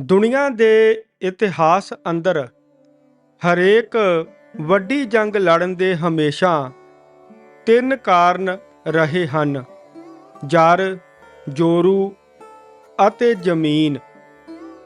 ਦੁਨੀਆ ਦੇ ਇਤਿਹਾਸ ਅੰਦਰ ਹਰੇਕ ਵੱਡੀ ਜੰਗ ਲੜਨ ਦੇ ਹਮੇਸ਼ਾ ਤਿੰਨ ਕਾਰਨ ਰਹੇ ਹਨ। ਜਰ, ਜੋਰੂ ਅਤੇ ਜ਼ਮੀਨ।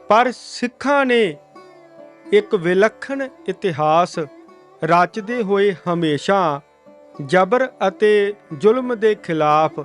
ਪਰ ਸਿੱਖਾਂ ਨੇ ਇੱਕ ਵਿਲੱਖਣ ਇਤਿਹਾਸ ਰਚਦੇ ਹੋਏ ਹਮੇਸ਼ਾ ਜਬਰ ਅਤੇ ਜ਼ੁਲਮ ਦੇ ਖਿਲਾਫ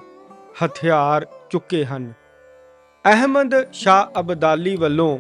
ਹਥਿਆਰ ਚੁੱਕੇ ਹਨ। ਅਹਿਮਦ ਸ਼ਾਹ ਅਬਦਾਲੀ ਵੱਲੋਂ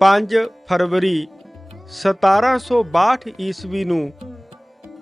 5 ਫਰਵਰੀ 1762 ਈਸਵੀ ਨੂੰ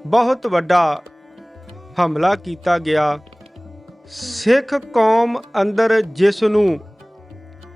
ਬਹੁਤ ਵੱਡਾ ਹਮਲਾ ਕੀਤਾ ਗਿਆ। ਸਿੱਖ ਕੌਮ ਅੰਦਰ ਜਿਸ ਨੂੰ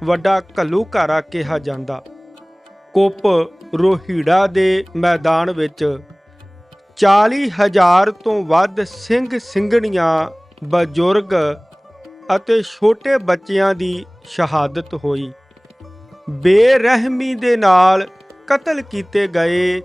ਵੱਡਾ ਘੱਲੂਘਾਰਾ ਕਿਹਾ ਜਾਂਦਾ, ਕੁੱਪ ਰੋਹੀੜਾ ਦੇ ਮੈਦਾਨ ਵਿੱਚ 40000 ਤੋਂ ਵੱਧ ਸਿੰਘ ਸਿੰਘਣੀਆਂ ਬਜ਼ੁਰਗ ਅਤੇ ਛੋਟੇ ਬੱਚਿਆਂ ਦੀ ਸ਼ਹਾਦਤ ਹੋਈ। ਬੇਰਹਿਮੀ ਦੇ ਨਾਲ ਕਤਲ ਕੀਤੇ ਗਏ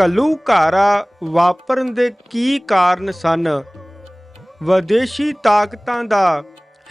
ਘੱਲੂਘਾਰਾ ਵਾਪਰਨ ਦੇ ਕੀ ਕਾਰਨ ਸਨ? ਵਿਦੇਸ਼ੀ ਤਾਕਤਾਂ ਦਾ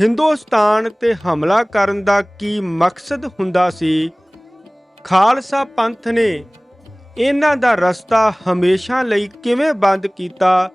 ਹਿੰਦੁਸਤਾਨ ਤੇ ਹਮਲਾ ਕਰਨ ਦਾ ਕੀ ਮਕਸਦ ਹੁੰਦਾ ਸੀ? ਖਾਲਸਾ ਪੰਥ ਨੇ ਇਹਨਾਂ ਦਾ ਰਸਤਾ ਹਮੇਸ਼ਾ ਲਈ ਕਿਵੇਂ ਬੰਦ ਕੀਤਾ?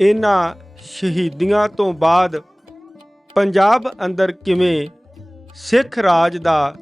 ਇਹਨਾਂ ਸ਼ਹੀਦੀਆਂ ਤੋਂ ਬਾਅਦ ਪੰਜਾਬ ਅੰਦਰ ਕਿਵੇਂ ਸਿੱਖ ਰਾਜ ਦਾ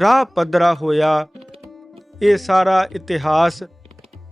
ਰਾਹ ਪੱਧਰਾ ਹੋਇਆ, ਇਹ ਸਾਰਾ ਇਤਿਹਾਸ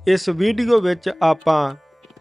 ਇਸ ਵੀਡੀਓ ਵਿੱਚ ਆਪਾਂ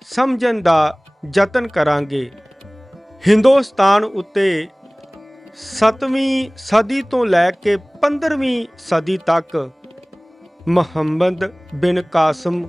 ਸਮਝਣ ਦਾ ਯਤਨ ਕਰਾਂਗੇ। ਹਿੰਦੁਸਤਾਨ ਉੱਤੇ 7ਵੀਂ ਸਦੀ ਤੋਂ ਲੈ ਕੇ 15ਵੀਂ ਸਦੀ ਤੱਕ ਮੁਹੰਮਦ ਬਿਨ ਕਾਸਮ,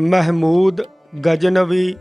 ਮਹਿਮੂਦ ਗਜਨਵੀ,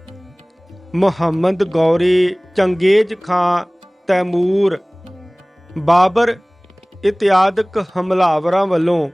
ਮੁਹੰਮਦ ਗੌਰੀ ਚੰਗੇਜ਼ ਖਾਂ ਤੈਮੂਰ, ਬਾਬਰ ਇਤਿਆਦਿਕ ਹਮਲਾਵਰਾਂ ਵੱਲੋਂ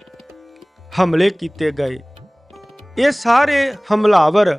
ਹਮਲੇ ਕੀਤੇ ਗਏ। ਇਹ ਸਾਰੇ ਹਮਲਾਵਰ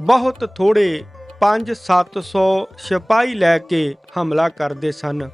ਬਹੁਤ ਥੋੜੇ 5-700 ਸਿਪਾਹੀ ਲੈ ਕੇ ਹਮਲਾ ਕਰਦੇ ਸਨ।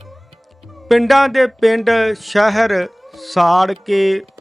ਪਿੰਡਾਂ ਦੇ ਪਿੰਡ ਸ਼ਹਿਰ ਸਾੜ ਕੇ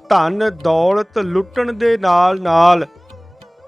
ਧਨ ਦੌਲਤ ਲੁੱਟਣ ਦੇ ਨਾਲ ਨਾਲ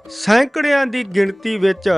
ਸੈਂਕੜਿਆਂ ਦੀ ਗਿਣਤੀ ਵਿੱਚ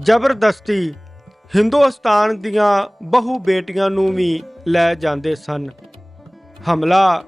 ਜ਼ਬਰਦਸਤੀ ਹਿੰਦੁਸਤਾਨ ਦੀਆਂ ਬਹੁ ਬੇਟੀਆਂ ਨੂੰ ਵੀ ਲੈ ਜਾਂਦੇ ਸਨ। ਹਮਲਾ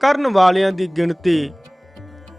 ਕਰਨ ਵਾਲਿਆਂ ਦੀ ਗਿਣਤੀ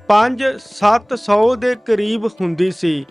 5-700 ਦੇ ਕਰੀਬ ਹੁੰਦੀ ਸੀ।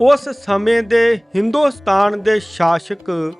ਉਸ ਸਮੇਂ ਦੇ ਹਿੰਦੁਸਤਾਨ ਦੇ ਸ਼ਾਸਕ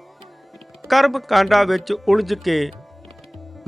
ਕਰਬ ਕਾਂਡਾ ਵਿੱਚ ਉਲਝ ਕੇ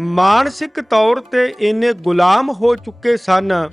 ਮਾਨਸਿਕ ਤੌਰ ਤੇ ਇੰਨੇ ਗੁਲਾਮ ਹੋ ਚੁੱਕੇ ਸਨ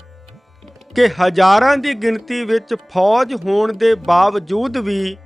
ਕਿ ਹਜ਼ਾਰਾਂ ਦੀ ਗਿਣਤੀ ਵਿੱਚ ਫੌਜ ਹੋਣ ਦੇ ਬਾਵਜੂਦ ਵੀ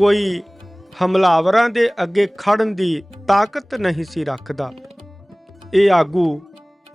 ਕੋਈ ਹਮਲਾਵਰਾਂ ਦੇ ਅੱਗੇ ਖੜਨ ਦੀ ਤਾਕਤ ਨਹੀਂ ਸੀ ਰੱਖਦਾ। ਇਹ ਆਗੂ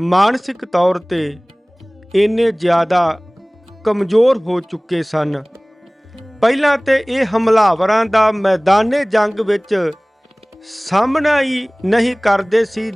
ਮਾਨਸਿਕ ਤੌਰ ਤੇ ਇੰਨੇ ਜ਼ਿਆਦਾ ਕਮਜ਼ੋਰ ਹੋ ਚੁੱਕੇ ਸਨ। ਪਹਿਲਾਂ ਤੇ ਇਹ ਹਮਲਾਵਰਾਂ ਦਾ ਮੈਦਾਨੇ ਜੰਗ ਵਿੱਚ ਸਾਹਮਣਾ ਹੀ ਨਹੀਂ ਕਰਦੇ ਸੀ।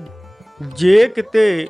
ਜੇ ਕਿਤੇ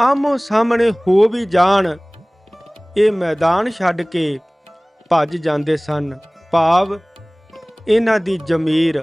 ਆਮੋ ਸਾਹਮਣੇ ਹੋ ਵੀ ਜਾਣ, ਇਹ ਮੈਦਾਨ ਛੱਡ ਕੇ ਭੱਜ ਜਾਂਦੇ ਸਨ। ਭਾਵ ਇਹਨਾਂ ਦੀ ਜ਼ਮੀਰ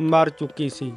ਮਰ ਚੁੱਕੀ ਸੀ।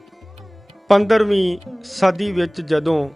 15ਵੀਂ ਸਦੀ ਵਿੱਚ ਜਦੋਂ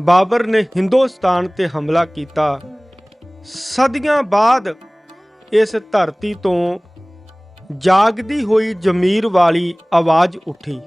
ਬਾਬਰ ਨੇ ਹਿੰਦੁਸਤਾਨ ਤੇ ਹਮਲਾ ਕੀਤਾ, ਸਦੀਆਂ ਬਾਅਦ ਇਸ ਧਰਤੀ ਤੋਂ ਜਾਗਦੀ ਹੋਈ ਜ਼ਮੀਰ ਵਾਲੀ ਆਵਾਜ਼ ਉੱਠੀ।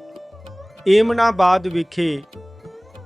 ਏਮਨਾਬਾਦ ਵਿਖੇ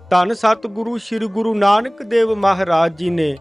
ਧੰਨ ਸਤਿਗੁਰੂ ਸ੍ਰੀ ਗੁਰੂ ਨਾਨਕ ਦੇਵ ਮਹਾਰਾਜ ਜੀ ਨੇ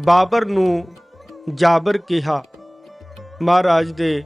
ਬਾਬਰ ਨੂੰ ਜਾਬਰ ਕਿਹਾ। ਮਹਾਰਾਜ ਦੇ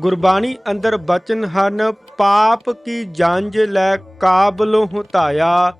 ਗੁਰਬਾਣੀ ਅੰਦਰ ਬਚਨ ਹਨ, ਪਾਪ ਕੀ ਜੰਜ ਲੈ ਕਾਬਲੋਂ ਹਤਾਇਆ।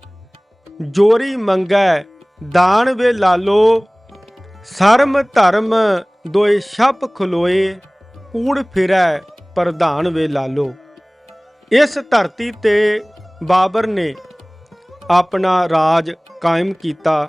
ਜੋਰੀ ਮੰਗੈ, ਦਾਨ ਵੇ ਲਾਲੋ, ਸਰਮ ਧਰਮ ਦੋਏ ਛਪ ਖਲੋਏ, ਕੂੜ ਫਿਰੈ ਪ੍ਰਧਾਨ ਵੇ ਲਾਲੋ। ਇਸ ਧਰਤੀ ਤੇ ਬਾਬਰ ਨੇ ਆਪਣਾ ਰਾਜ ਕਾਇਮ ਕੀਤਾ।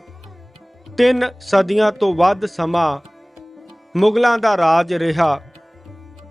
ਤਿੰਨ ਸਦੀਆਂ ਤੋਂ ਵੱਧ ਸਮਾਂ ਮੁਗਲਾਂ ਦਾ ਰਾਜ ਰਿਹਾ।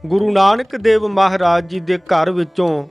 ਗੁਰੂ ਨਾਨਕ ਦੇਵ ਮਹਾਰਾਜ ਜੀ ਦੇ ਘਰ ਵਿੱਚੋਂ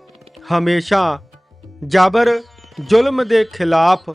ਹਮੇਸ਼ਾ ਜਬਰ ਜ਼ੁਲਮ ਦੇ ਖਿਲਾਫ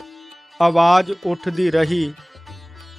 ਆਵਾਜ਼ ਉੱਠਦੀ ਰਹੀ।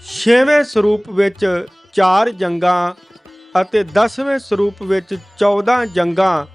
ਛੇਵੇਂ ਸਰੂਪ ਵਿੱਚ ਚਾਰ ਜੰਗਾਂ ਅਤੇ 10ਵੇਂ ਸਰੂਪ ਵਿੱਚ 14 ਜੰਗਾਂ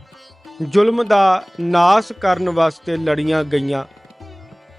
ਜ਼ੁਲਮ ਦਾ ਨਾਸ ਕਰਨ ਵਾਸਤੇ ਲੜੀਆਂ ਗਈਆਂ।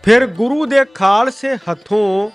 ਫਿਰ ਗੁਰੂ ਦੇ ਖਾਲਸੇ ਹੱਥੋਂ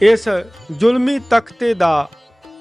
ਇਸ ਜ਼ੁਲਮੀ ਤਖਤੇ ਦਾ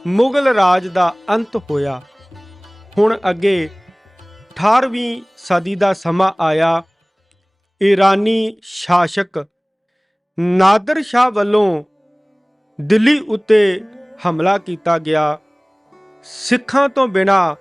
ਮੁਗਲ ਰਾਜ ਦਾ ਅੰਤ ਹੋਇਆ। ਹੁਣ ਅੱਗੇ 18ਵੀਂ ਸਦੀ ਦਾ ਸਮਾਂ ਆਇਆ। ਈਰਾਨੀ ਸ਼ਾਸਕ ਨਾਦਰ ਸ਼ਾਹ ਵੱਲੋਂ ਦਿੱਲੀ ਉੱਤੇ ਹਮਲਾ ਕੀਤਾ ਗਿਆ। ਸਿੱਖਾਂ ਤੋਂ ਬਿਨਾ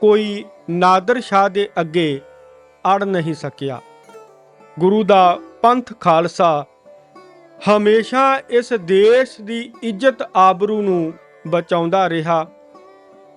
ਕੋਈ ਨਾਦਰ ਸ਼ਾਹ ਦੇ ਅੱਗੇ ਅੜ ਨਹੀਂ ਸਕਿਆ। ਗੁਰੂ ਦਾ ਪੰਥ ਖਾਲਸਾ ਹਮੇਸ਼ਾ ਇਸ ਦੇਸ਼ ਦੀ ਇੱਜ਼ਤ ਆਬਰੂ ਨੂੰ ਬਚਾਉਂਦਾ ਰਿਹਾ।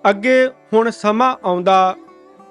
ਅੱਗੇ ਹੁਣ ਸਮਾਂ ਆਉਂਦਾ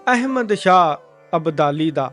ਅਹਿਮਦ ਸ਼ਾਹ ਅਬਦਾਲੀ ਦਾ,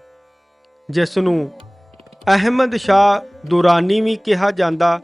ਜਿਸ ਨੂੰ ਅਹਿਮਦ ਸ਼ਾਹ ਦੁਰਾਨੀ ਵੀ ਕਿਹਾ ਜਾਂਦਾ।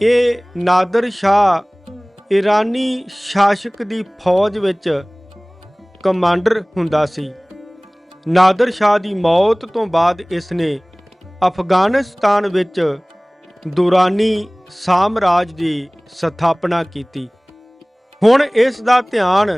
ਇਹ ਨਾਦਰ ਸ਼ਾਹ ਇਰਾਨੀ ਸ਼ਾਸਕ ਦੀ ਫੌਜ ਵਿੱਚ ਕਮਾਂਡਰ ਹੁੰਦਾ ਸੀ। ਨਾਦਰ ਸ਼ਾਹ ਦੀ ਮੌਤ ਤੋਂ ਬਾਅਦ ਇਸ ਨੇ ਅਫਗਾਨਿਸਤਾਨ ਵਿੱਚ ਦੁਰਾਨੀ ਸਾਮਰਾਜ ਦੀ ਸਥਾਪਨਾ ਕੀਤੀ। ਹੁਣ ਇਸ ਦਾ ਧਿਆਨ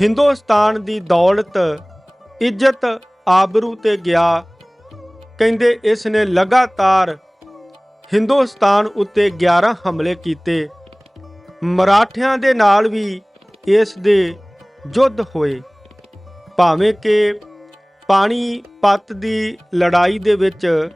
ਹਿੰਦੁਸਤਾਨ ਦੀ ਦੌਲਤ, ਇੱਜ਼ਤ, ਆਬਰੂ ਤੇ ਗਿਆ। ਕਹਿੰਦੇ ਇਸ ਨੇ ਲਗਾਤਾਰ ਹਿੰਦੁਸਤਾਨ ਉੱਤੇ 11 ਹਮਲੇ ਕੀਤੇ। ਮਰਾਠਿਆਂ ਦੇ ਨਾਲ ਵੀ ਇਸ ਦੇ ਯੁੱਧ ਹੋਏ। ਭਾਵੇਂ ਕਿ ਪਾਣੀ ਪੱਤ ਦੀ ਲੜਾਈ ਦੇ ਵਿੱਚ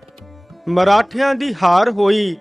ਮਰਾਠਿਆਂ ਦੀ ਹਾਰ ਹੋਈ,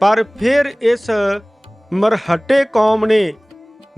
ਪਰ ਫਿਰ ਇਸ ਮਰਹਟੇ ਕੌਮ ਨੇ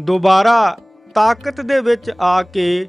ਦੁਬਾਰਾ ਤਾਕਤ ਦੇ ਵਿੱਚ ਆ ਕੇ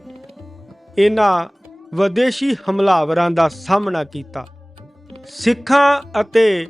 ਇਹਨਾਂ ਵਿਦੇਸ਼ੀ ਹਮਲਾਵਰਾਂ ਦਾ ਸਾਹਮਣਾ ਕੀਤਾ। ਸਿੱਖਾਂ ਅਤੇ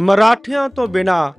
ਮਰਾਠਿਆਂ ਤੋਂ ਬਿਨਾ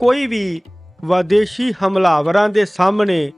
ਕੋਈ ਵੀ ਵਿਦੇਸ਼ੀ ਹਮਲਾਵਰਾਂ ਦੇ ਸਾਹਮਣੇ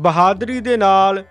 ਬਹਾਦਰੀ ਦੇ ਨਾਲ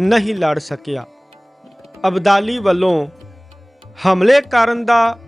ਨਹੀਂ ਲੜ ਸਕਿਆ। ਅਬਦਾਲੀ ਵੱਲੋਂ ਹਮਲੇ ਕਰਨ ਦਾ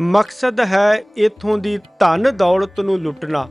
ਮਕਸਦ ਹੈ ਇਥੋਂ ਦੀ ਧਨ ਦੌਲਤ ਨੂੰ ਲੁੱਟਣਾ।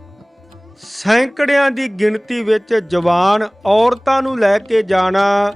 ਸੈਂਕੜਿਆਂ ਦੀ ਗਿਣਤੀ ਵਿੱਚ ਜਵਾਨ ਔਰਤਾਂ ਨੂੰ ਲੈ ਕੇ ਜਾਣਾ,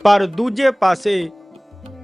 ਪਰ ਦੂਜੇ ਪਾਸੇ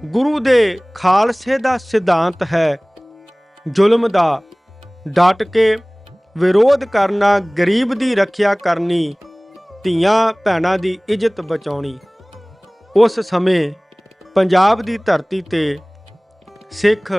ਗੁਰੂ ਦੇ ਖਾਲਸੇ ਦਾ ਸਿਧਾਂਤ ਹੈ, ਜ਼ੁਲਮ ਦਾ ਡਟ ਕੇ ਵਿਰੋਧ ਕਰਨਾ, ਗਰੀਬ ਦੀ ਰੱਖਿਆ ਕਰਨੀ, ਧੀਆਂ ਭੈਣਾਂ ਦੀ ਇੱਜ਼ਤ ਬਚਾਉਣੀ। ਉਸ ਸਮੇਂ ਪੰਜਾਬ ਦੀ ਧਰਤੀ ਤੇ ਸਿੱਖ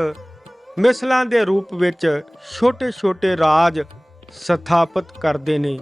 ਮਿਸਲਾਂ ਦੇ ਰੂਪ ਵਿੱਚ ਛੋਟੇ-ਛੋਟੇ ਰਾਜ ਸਥਾਪਿਤ ਕਰਦੇ ਨੇ।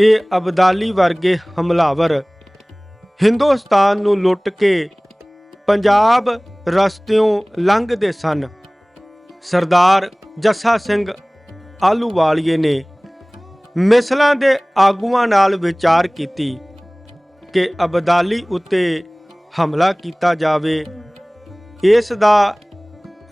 ਇਹ ਅਬਦਾਲੀ ਵਰਗੇ ਹਮਲਾਵਰ ਹਿੰਦੁਸਤਾਨ ਨੂੰ ਲੁੱਟ ਕੇ ਪੰਜਾਬ ਰਸਤਿਓਂ ਲੰਘਦੇ ਸਨ। ਸਰਦਾਰ ਜੱਸਾ ਸਿੰਘ ਆਲੂਵਾਲੀਏ ਨੇ ਮਿਸਲਾਂ ਦੇ ਆਗੂਆਂ ਨਾਲ ਵਿਚਾਰ ਕੀਤੀ ਕਿ ਅਬਦਾਲੀ ਉੱਤੇ ਹਮਲਾ ਕੀਤਾ ਜਾਵੇ। ਇਸ ਦਾ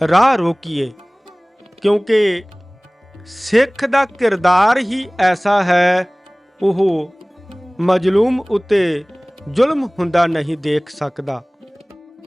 ਰਾਹ ਰੋਕੀਏ, ਕਿਉਂਕਿ ਸਿੱਖ ਦਾ ਕਿਰਦਾਰ ਹੀ ਐਸਾ ਹੈ, ਉਹ ਮਜਲੂਮ ਉੱਤੇ ਜ਼ੁਲਮ ਹੁੰਦਾ ਨਹੀਂ ਦੇਖ ਸਕਦਾ।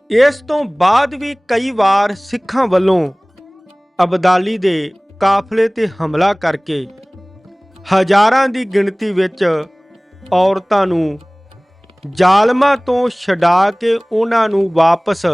ਇਸ ਤੋਂ ਬਾਅਦ ਵੀ ਕਈ ਵਾਰ ਸਿੱਖਾਂ ਵੱਲੋਂ ਅਬਦਾਲੀ ਦੇ ਕਾਫਲੇ ਤੇ ਹਮਲਾ ਕਰਕੇ ਹਜ਼ਾਰਾਂ ਦੀ ਗਿਣਤੀ ਵਿੱਚ ਔਰਤਾਂ ਨੂੰ ਜ਼ਾਲਮਾਂ ਤੋਂ ਛਡਾ ਕੇ ਉਹਨਾਂ ਨੂੰ ਵਾਪਸ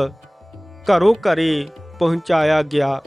ਘਰੋਂ ਘਰੇ ਪਹੁੰਚਾਇਆ ਗਿਆ।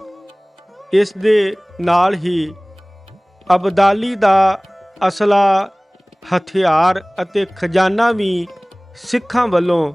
ਇਸ ਦੇ ਨਾਲ ਹੀ ਅਬਦਾਲੀ ਦਾ ਅਸਲਾ ਹਥਿਆਰ ਅਤੇ ਖਜ਼ਾਨਾ ਵੀ ਸਿੱਖਾਂ ਵੱਲੋਂ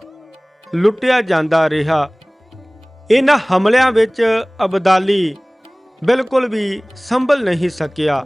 ਲੁੱਟਿਆ ਜਾਂਦਾ ਰਿਹਾ। ਇਹਨਾਂ ਹਮਲਿਆਂ ਵਿੱਚ ਅਬਦਾਲੀ ਬਿਲਕੁਲ ਵੀ ਸੰਭਲ ਨਹੀਂ ਸਕਿਆ।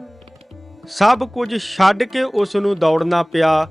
ਸਭ ਕੁਝ ਛੱਡ ਕੇ ਉਸ ਨੂੰ ਦੌੜਨਾ ਪਿਆ।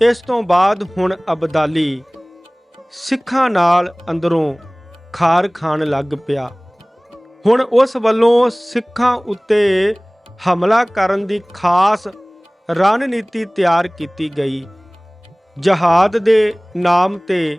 ਇਸ ਤੋਂ ਬਾਅਦ ਹੁਣ ਅਬਦਾਲੀ ਸਿੱਖਾਂ ਨਾਲ ਅੰਦਰੋਂ ਖਾਰ ਖਾਣ ਲੱਗ ਪਿਆ। ਹੁਣ ਉਸ ਵੱਲੋਂ ਸਿੱਖਾਂ ਉੱਤੇ ਹਮਲਾ ਕਰਨ ਦੀ ਖਾਸ ਰਣਨੀਤੀ ਤਿਆਰ ਕੀਤੀ ਗਈ। ਜਹਾਦ ਦੇ ਨਾਮ ਤੇ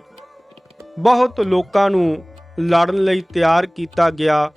ਬਹੁਤ ਲੋਕਾਂ ਨੂੰ ਲੜਨ ਲਈ ਤਿਆਰ ਕੀਤਾ ਗਿਆ।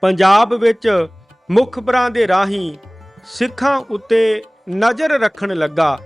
ਪੰਜਾਬ ਵਿੱਚ ਮੁਖਬਰਾਂ ਦੇ ਰਾਹੀਂ ਸਿੱਖਾਂ ਉੱਤੇ ਨਜ਼ਰ ਰੱਖਣ ਲੱਗਾ।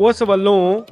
ਉਸ ਵੱਲੋਂ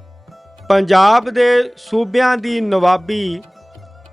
ਪੰਜਾਬ ਦੇ ਸੂਬਿਆਂ ਦੀ ਨਵਾਬੀ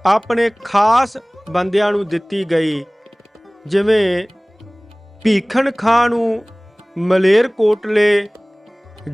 ਆਪਣੇ ਖਾਸ ਬੰਦਿਆਂ ਨੂੰ ਦਿੱਤੀ ਗਈ, ਜਿਵੇਂ ਭੀਖਣ ਖਾਂ ਨੂੰ ਮਲੇਰਕੋਟਲੇ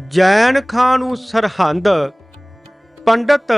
ਜੈਨ ਖਾਂ ਨੂੰ ਸਰਹੰਦ, ਪੰਡਤ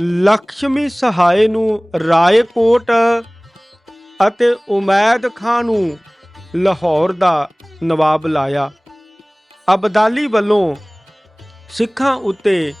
ਲక్ష్ਮੀ ਸਹਾਏ ਨੂੰ ਰਾਏਕੋਟ ਅਤੇ ਉਮੈਦ ਖਾਂ ਨੂੰ ਲਾਹੌਰ ਦਾ ਨਵਾਬ ਲਾਇਆ। ਅਬਦਾਲੀ ਵੱਲੋਂ ਸਿੱਖਾਂ ਉੱਤੇ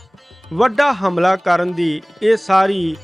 ਵੱਡਾ ਹਮਲਾ ਕਰਨ ਦੀ ਇਹ ਸਾਰੀ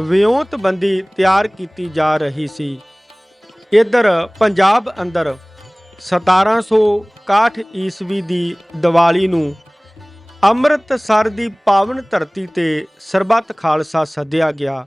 ਵਿਉਂਤਬੰਦੀ ਤਿਆਰ ਕੀਤੀ ਜਾ ਰਹੀ ਸੀ। ਇਧਰ ਪੰਜਾਬ ਅੰਦਰ 1761 ਈਸਵੀ ਦੀ ਦੀਵਾਲੀ ਨੂੰ ਅੰਮ੍ਰਿਤਸਰ ਦੀ ਪਾਵਨ ਧਰਤੀ ਤੇ ਸਰਬੱਤ ਖਾਲਸਾ ਸੱਦਿਆ ਗਿਆ।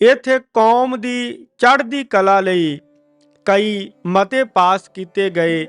ਇੱਥੇ ਕੌਮ ਦੀ ਚੜ੍ਹਦੀ ਕਲਾ ਲਈ ਕਈ ਮਤੇ ਪਾਸ ਕੀਤੇ ਗਏ।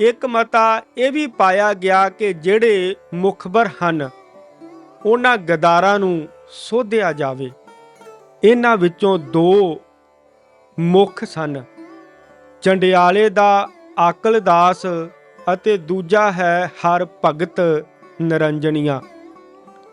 ਇੱਕ ਮਤਾ ਇਹ ਵੀ ਪਾਇਆ ਗਿਆ ਕਿ ਜਿਹੜੇ ਮੁਖਬਰ ਹਨ, ਉਹਨਾਂ ਗਦਾਰਾਂ ਨੂੰ ਸੋਧਿਆ ਜਾਵੇ। ਇਹਨਾਂ ਵਿੱਚੋਂ ਦੋ ਮੁੱਖ ਸਨ। ਚੰਡਿਆਲੇ ਦਾ ਆਕਲਦਾਸ ਅਤੇ ਦੂਜਾ ਹੈ ਹਰ ਭਗਤ ਨਰੰਜਨੀਆ।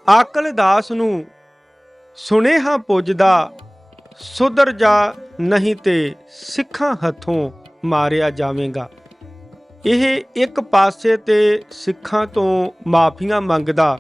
ਆਕਲਦਾਸ ਨੂੰ ਸੁਨੇਹਾ ਪੁੱਜਦਾ, ਸੁਧਰ ਜਾ ਨਹੀਂ ਤੇ ਸਿੱਖਾਂ ਹੱਥੋਂ ਮਾਰਿਆ ਜਾਵੇਗਾ। ਇਹ ਇੱਕ ਪਾਸੇ ਤੇ ਸਿੱਖਾਂ ਤੋਂ ਮਾਫੀਆਂ ਮੰਗਦਾ,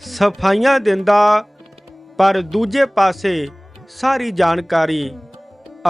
ਸਫਾਈਆਂ ਦਿੰਦਾ ਪਰ ਦੂਜੇ ਪਾਸੇ ਸਾਰੀ ਜਾਣਕਾਰੀ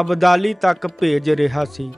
ਅਬਦਾਲੀ ਤੱਕ ਭੇਜ ਰਿਹਾ ਸੀ।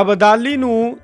ਅਬਦਾਲੀ ਨੂੰ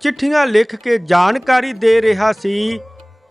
ਚਿੱਠੀਆਂ ਲਿਖ ਕੇ ਜਾਣਕਾਰੀ ਦੇ ਰਿਹਾ ਸੀ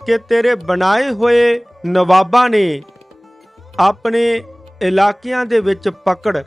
ਕਿ ਤੇਰੇ ਬਣਾਏ ਹੋਏ ਨਵਾਬਾਂ ਨੇ ਆਪਣੇ ਇਲਾਕਿਆਂ ਦੇ ਵਿੱਚ ਪਕੜ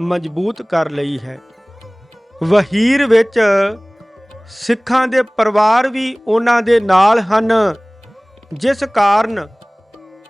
ਮਜ਼ਬੂਤ ਕਰ ਲਈ ਹੈ। ਵਹੀਰ ਵਿੱਚ ਸਿੱਖਾਂ ਦੇ ਪਰਿਵਾਰ ਵੀ ਉਹਨਾਂ ਦੇ ਨਾਲ ਹਨ, ਜਿਸ ਕਾਰਨ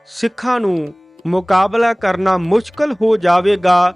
ਸਿੱਖਾਂ ਨੂੰ ਮੁਕਾਬਲਾ ਕਰਨਾ ਮੁਸ਼ਕਲ ਹੋ ਜਾਵੇਗਾ,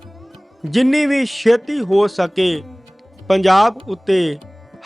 ਜਿੰਨੀ ਵੀ ਛੇਤੀ ਹੋ ਸਕੇ ਪੰਜਾਬ ਉੱਤੇ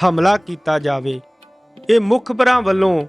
ਹਮਲਾ ਕੀਤਾ ਜਾਵੇ। ਇਹ ਮੁਖਬਰਾਂ ਵੱਲੋਂ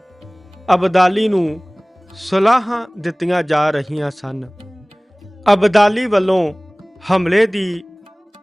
ਅਬਦਾਲੀ ਨੂੰ ਸਲਾਹਾਂ ਦਿੱਤੀਆਂ ਜਾ ਰਹੀਆਂ ਸਨ। ਅਬਦਾਲੀ ਵੱਲੋਂ ਹਮਲੇ ਦੀ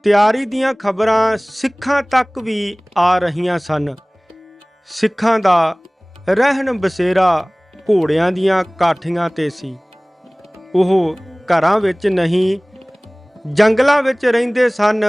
ਤਿਆਰੀ ਦੀਆਂ ਖਬਰਾਂ ਸਿੱਖਾਂ ਤੱਕ ਵੀ ਆ ਰਹੀਆਂ ਸਨ। ਸਿੱਖਾਂ ਦਾ ਰਹਿਣ ਬਸੇਰਾ ਘੋੜਿਆਂ ਦੀਆਂ ਕਾਠੀਆਂ ਤੇ ਸੀ। ਉਹ ਘਰਾਂ ਵਿੱਚ ਨਹੀਂ, ਜੰਗਲਾਂ ਵਿੱਚ ਰਹਿੰਦੇ ਸਨ,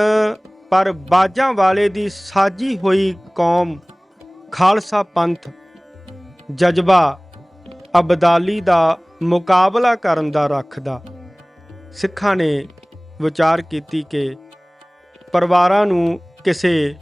ਪਰ ਬਾਜਾਂ ਵਾਲੇ ਦੀ ਸਾਜੀ ਹੋਈ ਕੌਮ ਖਾਲਸਾ ਪੰਥ ਜਜ਼ਬਾ ਅਬਦਾਲੀ ਦਾ ਮੁਕਾਬਲਾ ਕਰਨ ਦਾ ਰੱਖਦਾ। ਸਿੱਖਾਂ ਨੇ ਵਿਚਾਰ ਕੀਤੀ ਕਿ ਪਰਿਵਾਰਾਂ ਨੂੰ ਕਿਸੇ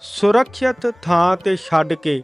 ਸੁਰੱਖਿਅਤ ਥਾਂ ਤੇ ਛੱਡ ਕੇ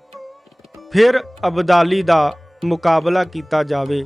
ਫਿਰ ਅਬਦਾਲੀ ਦਾ ਮੁਕਾਬਲਾ ਕੀਤਾ ਜਾਵੇ,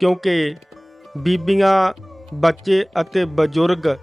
ਕਿਉਂਕਿ ਬੀਬੀਆਂ, ਬੱਚੇ ਅਤੇ ਬਜ਼ੁਰਗ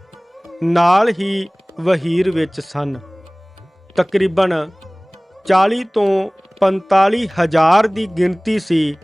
ਨਾਲ ਹੀ ਵਹੀਰ ਵਿੱਚ ਸਨ। ਤਕਰੀਬਨ 40 ਤੋਂ 45 ਹਜ਼ਾਰ ਦੀ ਗਿਣਤੀ ਸੀ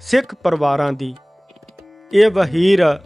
ਸਿੱਖ ਪਰਿਵਾਰਾਂ ਦੀ। ਇਹ ਵਹੀਰ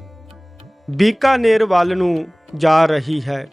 ਬੀਕਾਨੇਰ ਵੱਲ ਨੂੰ ਜਾ ਰਹੀ ਹੈ।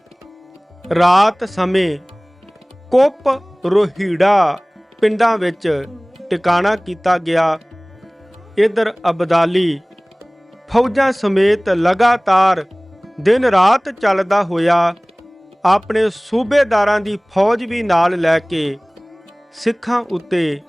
ਰਾਤ ਸਮੇਂ ਕੁੱਪ ਰੋਹੀੜਾ ਪਿੰਡਾਂ ਵਿੱਚ ਟਿਕਾਣਾ ਕੀਤਾ ਗਿਆ। ਇਧਰ ਅਬਦਾਲੀ ਫੌਜਾਂ ਸਮੇਤ ਲਗਾਤਾਰ ਦਿਨ ਰਾਤ ਚੱਲਦਾ ਹੋਇਆ ਆਪਣੇ ਸੂਬੇਦਾਰਾਂ ਦੀ ਫੌਜ ਵੀ ਨਾਲ ਲੈ ਕੇ ਸਿੱਖਾਂ ਉੱਤੇ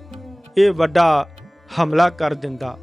ਇਹ ਵੱਡਾ ਹਮਲਾ ਕਰ ਦਿੰਦਾ।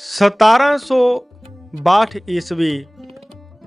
1762 ਈਸਵੀ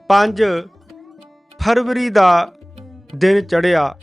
5 ਫਰਵਰੀ ਦਾ ਦਿਨ ਚੜਿਆ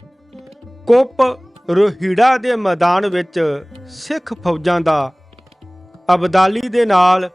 ਕੁੱਪ ਰੋਹੀੜਾ ਦੇ ਮੈਦਾਨ ਵਿੱਚ ਸਿੱਖ ਫੌਜਾਂ ਦਾ ਅਬਦਾਲੀ ਦੇ ਨਾਲ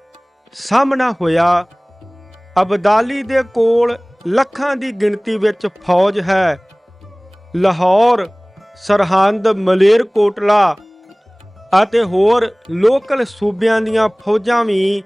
ਸਾਹਮਣਾ ਹੋਇਆ, ਅਬਦਾਲੀ ਦੇ ਕੋਲ ਲੱਖਾਂ ਦੀ ਗਿਣਤੀ ਵਿੱਚ ਫੌਜ ਹੈ। ਲਾਹੌਰ, ਸਰਹੰਦ ਮਲੇਰਕੋਟਲਾ ਅਤੇ ਹੋਰ ਲੋਕਲ ਸੂਬਿਆਂ ਦੀਆਂ ਫੌਜਾਂ ਵੀ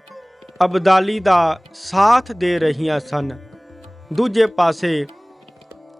ਅਬਦਾਲੀ ਦਾ ਸਾਥ ਦੇ ਰਹੀਆਂ ਸਨ। ਦੂਜੇ ਪਾਸੇ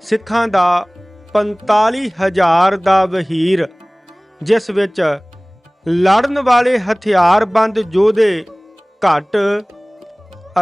ਸਿੱਖਾਂ ਦਾ 45000 ਦਾ ਵਹੀਰ, ਜਿਸ ਵਿੱਚ ਲੜਨ ਵਾਲੇ ਹਥਿਆਰਬੰਦ ਯੋਧੇ ਘੱਟ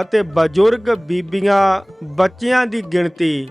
ਅਤੇ ਬਜ਼ੁਰਗ ਬੀਬੀਆਂ ਬੱਚਿਆਂ ਦੀ ਗਿਣਤੀ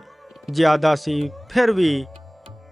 ਜ਼ਿਆਦਾ ਸੀ, ਫਿਰ ਵੀ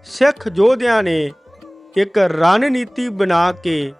ਸਿੱਖ ਯੋਧਿਆਂ ਨੇ ਇੱਕ ਰਣਨੀਤੀ ਬਣਾ ਕੇ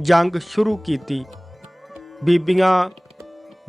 ਜੰਗ ਸ਼ੁਰੂ ਕੀਤੀ। ਬੀਬੀਆਂ,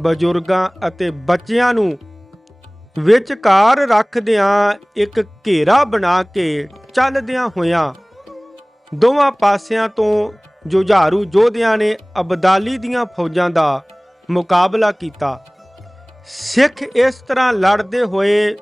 ਬਜ਼ੁਰਗਾਂ ਅਤੇ ਬੱਚਿਆਂ ਨੂੰ ਵਿਚਕਾਰ ਰੱਖਦਿਆਂ ਇੱਕ ਘੇਰਾ ਬਣਾ ਕੇ ਚੱਲਦਿਆਂ ਹੋਇਆਂ ਦੋਵਾਂ ਪਾਸਿਆਂ ਤੋਂ ਜੁਝਾਰੂ ਯੋਧਿਆਂ ਨੇ ਅਬਦਾਲੀ ਦੀਆਂ ਫੌਜਾਂ ਦਾ ਮੁਕਾਬਲਾ ਕੀਤਾ। ਸਿੱਖ ਇਸ ਤਰ੍ਹਾਂ ਲੜਦੇ ਹੋਏ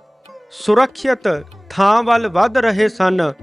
ਸੁਰੱਖਿਅਤ ਥਾਂ ਵੱਲ ਵੱਧ ਰਹੇ ਸਨ।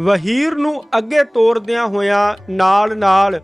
ਵਹੀਰ ਨੂੰ ਅੱਗੇ ਤੋਰਦਿਆਂ ਹੋਇਆਂ ਨਾਲ-ਨਾਲ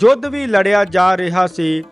ਯੁੱਧ ਵੀ ਲੜਿਆ ਜਾ ਰਿਹਾ ਸੀ।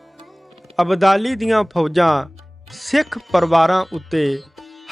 ਅਬਦਾਲੀ ਦੀਆਂ ਫੌਜਾਂ ਸਿੱਖ ਪਰਿਵਾਰਾਂ ਉੱਤੇ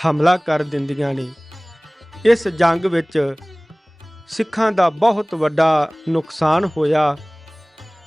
ਹਮਲਾ ਕਰ ਦਿੰਦੀਆਂ ਨੇ। ਇਸ ਜੰਗ ਵਿੱਚ ਸਿੱਖਾਂ ਦਾ ਬਹੁਤ ਵੱਡਾ ਨੁਕਸਾਨ ਹੋਇਆ।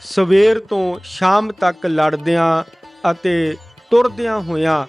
ਸਵੇਰ ਤੋਂ ਸ਼ਾਮ ਤੱਕ ਲੜਦਿਆਂ ਅਤੇ ਤੁਰਦਿਆਂ ਹੋਇਆਂ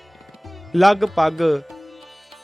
ਲਗਭਗ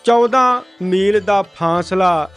14 ਮੀਲ ਦਾ ਫਾਸਲਾ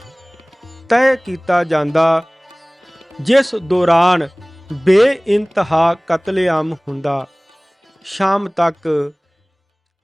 ਤੈਅ ਕੀਤਾ ਜਾਂਦਾ, ਜਿਸ ਦੌਰਾਨ ਬੇਇੰਤਹਾ ਕਤਲੇਆਮ ਹੁੰਦਾ। ਸ਼ਾਮ ਤੱਕ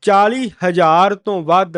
40000 ਤੋਂ ਵੱਧ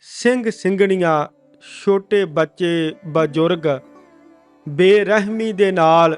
ਸਿੰਘ ਸਿੰਘਣੀਆਂ ਛੋਟੇ ਬੱਚੇ ਬਜ਼ੁਰਗ ਬੇਰਹਿਮੀ ਦੇ ਨਾਲ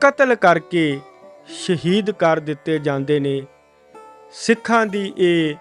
ਕਤਲ ਕਰਕੇ ਸ਼ਹੀਦ ਕਰ ਦਿੱਤੇ ਜਾਂਦੇ ਨੇ। ਸਿੱਖਾਂ ਦੀ ਇਹ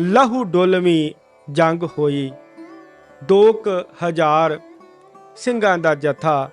ਲਹੂ ਡੋਲਵੀਂ ਜੰਗ ਹੋਈ। 2000 ਸਿੰਘਾਂ ਦਾ ਜਥਾ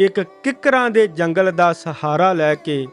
ਇੱਕ ਕਿਕਰਾਂ ਦੇ ਜੰਗਲ ਦਾ ਸਹਾਰਾ ਲੈ ਕੇ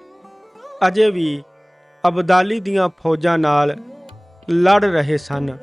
ਅਜੇ ਵੀ ਅਬਦਾਲੀ ਦੀਆਂ ਫੌਜਾਂ ਨਾਲ ਲੜ ਰਹੇ ਸਨ।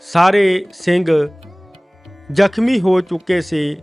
ਸਾਰੇ ਸਿੰਘ ਜ਼ਖਮੀ ਹੋ ਚੁੱਕੇ ਸੀ।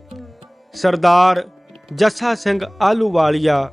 ਸਰਦਾਰ ਜੱਸਾ ਸਿੰਘ ਆਲੂਵਾਲੀਆ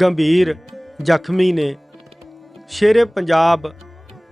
ਗੰਭੀਰ ਜ਼ਖਮੀ ਨੇ। ਸ਼ੇਰੇ ਪੰਜਾਬ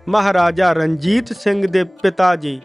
ਮਹਾਰਾਜਾ ਰਣਜੀਤ ਸਿੰਘ ਦੇ ਪਿਤਾ ਜੀ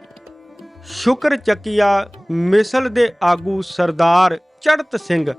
ਸ਼ੁਕਰ ਚੱਕੀਆ ਮਿਸਲ ਦੇ ਆਗੂ ਸਰਦਾਰ ਚੜਤ ਸਿੰਘ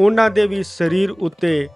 ਉਹਨਾਂ ਦੇ ਵੀ ਸਰੀਰ ਉੱਤੇ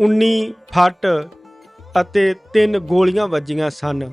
19 ਫੱਟ ਅਤੇ ਤਿੰਨ ਗੋਲੀਆਂ ਵੱਜੀਆਂ ਸਨ।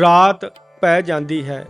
ਰਾਤ ਪੈ ਜਾਂਦੀ ਹੈ।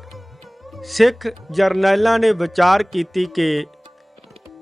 ਸਿੱਖ ਜਰਨੈਲਾਂ ਨੇ ਵਿਚਾਰ ਕੀਤੀ ਕਿ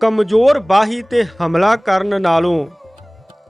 ਕਮਜ਼ੋਰ ਬਾਹੀ ਤੇ ਹਮਲਾ ਕਰਨ ਨਾਲੋਂ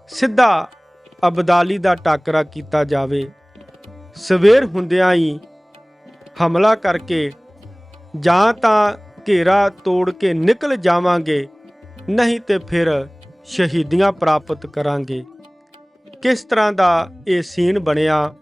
ਸਿੱਧਾ ਅਬਦਾਲੀ ਦਾ ਟਾਕਰਾ ਕੀਤਾ ਜਾਵੇ। ਸਵੇਰ ਹੁੰਦਿਆਂ ਹੀ ਹਮਲਾ ਕਰਕੇ ਜਾਂ ਤਾਂ ਘੇਰਾ ਤੋੜ ਕੇ ਨਿਕਲ ਜਾਵਾਂਗੇ, ਨਹੀਂ ਤੇ ਫਿਰ ਸ਼ਹੀਦੀਆਂ ਪ੍ਰਾਪਤ ਕਰਾਂਗੇ। ਕਿਸ ਤਰ੍ਹਾਂ ਦਾ ਇਹ ਸੀਨ ਬਣਿਆ?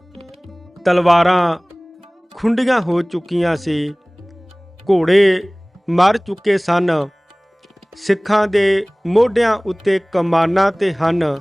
ਤਲਵਾਰਾਂ ਖੁੰਡੀਆਂ ਹੋ ਚੁੱਕੀਆਂ ਸੀ। ਘੋੜੇ ਮਰ ਚੁੱਕੇ ਸਨ। ਸਿੱਖਾਂ ਦੇ ਮੋਢਿਆਂ ਉੱਤੇ ਕਮਾਨਾਂ ਤੇ ਹਨ,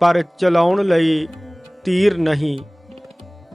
ਪਰ ਚਲਾਉਣ ਲਈ ਤੀਰ ਨਹੀਂ।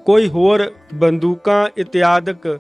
ਕੋਈ ਹੋਰ ਬੰਦੂਕਾਂ ਇਤਿਆਦਕ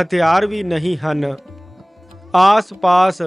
ਹਥਿਆਰ ਵੀ ਨਹੀਂ ਹਨ। ਆਸ-ਪਾਸ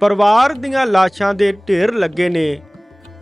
ਪਰਿਵਾਰ ਦੀਆਂ ਲਾਸ਼ਾਂ ਦੇ ਢੇਰ ਲੱਗੇ ਨੇ,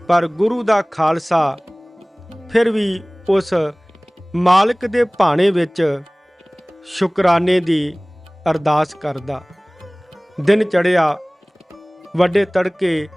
ਪਰ ਗੁਰੂ ਦਾ ਖਾਲਸਾ ਫਿਰ ਵੀ ਉਸ ਮਾਲਕ ਦੇ ਭਾਣੇ ਵਿੱਚ ਸ਼ੁਕਰਾਨੇ ਦੀ ਅਰਦਾਸ ਕਰਦਾ। ਦਿਨ ਚੜਿਆ ਵੱਡੇ ਤੜਕੇ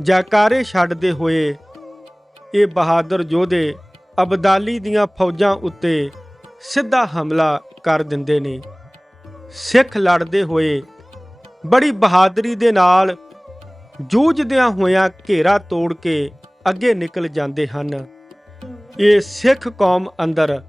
ਜੈਕਾਰੇ ਛੱਡਦੇ ਹੋਏ ਇਹ ਬਹਾਦਰ ਯੋਧੇ ਅਬਦਾਲੀ ਦੀਆਂ ਫੌਜਾਂ ਉੱਤੇ ਸਿੱਧਾ ਹਮਲਾ ਕਰ ਦਿੰਦੇ ਨੇ। ਸਿੱਖ ਲੜਦੇ ਹੋਏ ਬੜੀ ਬਹਾਦਰੀ ਦੇ ਨਾਲ ਜੂਝਦਿਆਂ ਹੋਇਆਂ ਘੇਰਾ ਤੋੜ ਕੇ ਅੱਗੇ ਨਿਕਲ ਜਾਂਦੇ ਹਨ। ਇਹ ਸਿੱਖ ਕੌਮ ਅੰਦਰ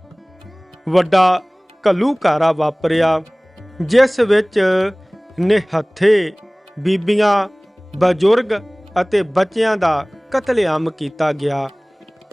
ਵੱਡਾ ਘੱਲੂਘਾਰਾ ਵਾਪਰਿਆ। ਜਿਸ ਵਿੱਚ ਨਿਹੱਥੇ ਬੀਬੀਆਂ, ਬਜ਼ੁਰਗ ਅਤੇ ਬੱਚਿਆਂ ਦਾ ਕਤਲੇਆਮ ਕੀਤਾ ਗਿਆ।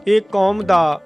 ਇਹ ਕੌਮ ਦਾ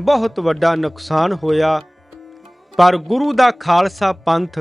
ਬਹੁਤ ਵੱਡਾ ਨੁਕਸਾਨ ਹੋਇਆ। ਪਰ ਗੁਰੂ ਦਾ ਖਾਲਸਾ ਪੰਥ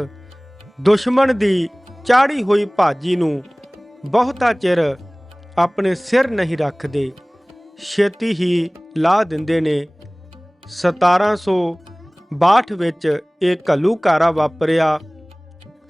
ਦੁਸ਼ਮਣ ਦੀ ਚਾੜੀ ਹੋਈ ਭਾਜੀ ਨੂੰ ਬਹੁਤਾ ਚਿਰ ਆਪਣੇ ਸਿਰ ਨਹੀਂ ਰੱਖਦੇ। ਛੇਤੀ ਹੀ ਲਾ ਦਿੰਦੇ ਨੇ। 1762 ਵਿੱਚ ਇਹ ਘੱਲੂਕਾਰਾ ਵਾਪਰਿਆ।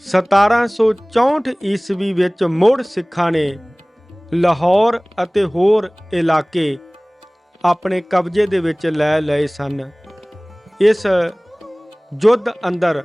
1764 ਈਸਵੀ ਵਿੱਚ ਮੁੜ ਸਿੱਖਾਂ ਨੇ ਲਾਹੌਰ ਅਤੇ ਹੋਰ ਇਲਾਕੇ ਆਪਣੇ ਕਬਜ਼ੇ ਦੇ ਵਿੱਚ ਲੈ ਲਏ ਸਨ। ਇਸ ਯੁੱਧ ਅੰਦਰ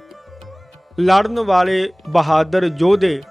ਲੜਨ ਵਾਲੇ ਬਹਾਦਰ ਯੋਧੇ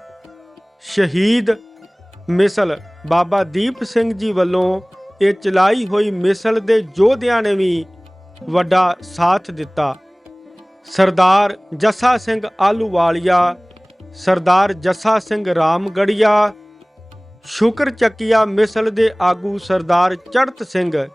ਸ਼ਹੀਦ ਮਿਸਲ ਬਾਬਾ ਦੀਪ ਸਿੰਘ ਜੀ ਵੱਲੋਂ ਇਹ ਚਲਾਈ ਹੋਈ ਮਿਸਲ ਦੇ ਯੋਧਿਆਂ ਨੇ ਵੀ ਵੱਡਾ ਸਾਥ ਦਿੱਤਾ। ਸਰਦਾਰ ਜੱਸਾ ਸਿੰਘ ਆਲੂਵਾਲੀਆ ਸਰਦਾਰ ਜੱਸਾ ਸਿੰਘ ਰਾਮਗੜੀਆ, ਸ਼ੁਕਰ ਚੱਕੀਆ ਮਿਸਲ ਦੇ ਆਗੂ ਸਰਦਾਰ ਚੜਤ ਸਿੰਘ,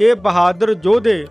ਇਹ ਬਹਾਦਰ ਯੋਧੇ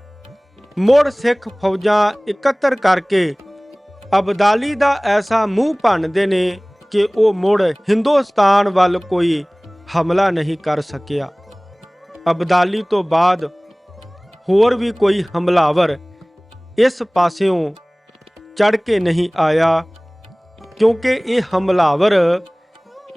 ਮੁੜ ਸਿੱਖ ਫੌਜਾਂ ਇਕੱਤਰ ਕਰਕੇ ਅਬਦਾਲੀ ਦਾ ਐਸਾ ਮੂੰਹ ਭੰਨਦੇ ਨੇ ਕਿ ਉਹ ਮੁੜ ਹਿੰਦੁਸਤਾਨ ਵੱਲ ਕੋਈ ਹਮਲਾ ਨਹੀਂ ਕਰ ਸਕਿਆ। ਅਬਦਾਲੀ ਤੋਂ ਬਾਅਦ ਹੋਰ ਵੀ ਕੋਈ ਹਮਲਾਵਰ ਇਸ ਪਾਸਿਓਂ ਚੜ ਕੇ ਨਹੀਂ ਆਇਆ, ਕਿਉਂਕਿ ਇਹ ਹਮਲਾਵਰ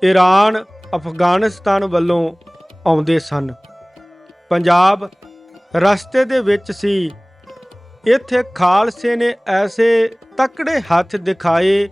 ਈਰਾਨ ਅਫਗਾਨਿਸਤਾਨ ਵੱਲੋਂ ਆਉਂਦੇ ਸਨ। ਪੰਜਾਬ ਰਸਤੇ ਦੇ ਵਿੱਚ ਸੀ। ਇੱਥੇ ਖਾਲਸੇ ਨੇ ਐਸੇ ਤਕੜੇ ਹੱਥ ਦਿਖਾਏ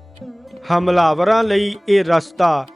ਹਮਲਾਵਰਾਂ ਲਈ ਇਹ ਰਸਤਾ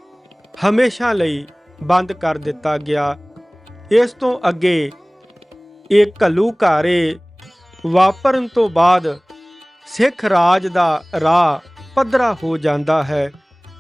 ਹਮੇਸ਼ਾ ਲਈ ਬੰਦ ਕਰ ਦਿੱਤਾ ਗਿਆ। ਇਸ ਤੋਂ ਅੱਗੇ ਇਹ ਘੱਲੂਘਾਰੇ ਵਾਪਰਨ ਤੋਂ ਬਾਅਦ ਸਿੱਖ ਰਾਜ ਦਾ ਰਾਹ ਪੱਧਰਾ ਹੋ ਜਾਂਦਾ ਹੈ।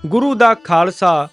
ਗੁਰੂ ਦਾ ਖਾਲਸਾ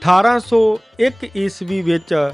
1801 ਈਸਵੀ ਵਿੱਚ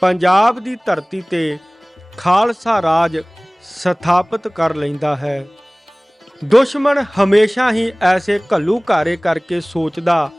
ਪੰਜਾਬ ਦੀ ਧਰਤੀ ਤੇ ਖਾਲਸਾ ਰਾਜ ਸਥਾਪਿਤ ਕਰ ਲੈਂਦਾ ਹੈ। ਦੁਸ਼ਮਣ ਹਮੇਸ਼ਾ ਹੀ ਐਸੇ ਘੱਲੂਘਾਰੇ ਕਰਕੇ ਸੋਚਦਾ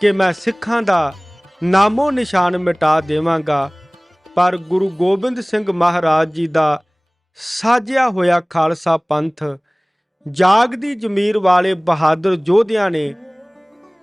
ਕਿ ਮੈਂ ਸਿੱਖਾਂ ਦਾ ਨਾਮੋ ਨਿਸ਼ਾਨ ਮਿਟਾ ਦੇਵਾਂਗਾ। ਪਰ ਗੁਰੂ ਗੋਬਿੰਦ ਸਿੰਘ ਮਹਾਰਾਜ ਜੀ ਦਾ ਸਾਜਿਆ ਹੋਇਆ ਖਾਲਸਾ ਪੰਥ ਜਾਗਦੀ ਜ਼ਮੀਰ ਵਾਲੇ ਬਹਾਦਰ ਯੋਧਿਆਂ ਨੇ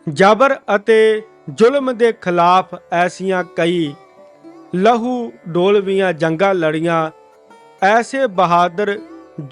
ਜ਼ਬਰ ਅਤੇ ਜ਼ੁਲਮ ਦੇ ਖਿਲਾਫ ਐਸੀਆਂ ਕਈ ਲਹੂ ਡੋਲਵੀਆਂ ਜੰਗਾਂ ਲੜੀਆਂ, ਐਸੇ ਬਹਾਦਰ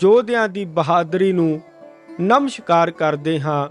ਯੋਧਿਆਂ ਦੀ ਬਹਾਦਰੀ ਨੂੰ ਨਮਸਕਾਰ ਕਰਦੇ ਹਾਂ।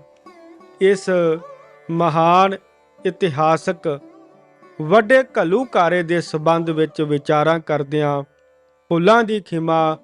ਇਸ ਮਹਾਨ ਇਤਿਹਾਸਕ ਵੱਡੇ ਘੱਲੂਘਾਰੇ ਦੇ ਸਬੰਧ ਵਿੱਚ ਵਿਚਾਰਾਂ ਕਰਦਿਆਂ ਫੁੱਲਾਂ ਦੀ ਖਿਮਾ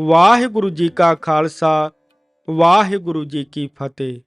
ਵਾਹਿਗੁਰੂ ਜੀ ਕਾ ਖਾਲਸਾ, ਵਾਹਿਗੁਰੂ ਜੀ ਕੀ ਫਤਿਹ।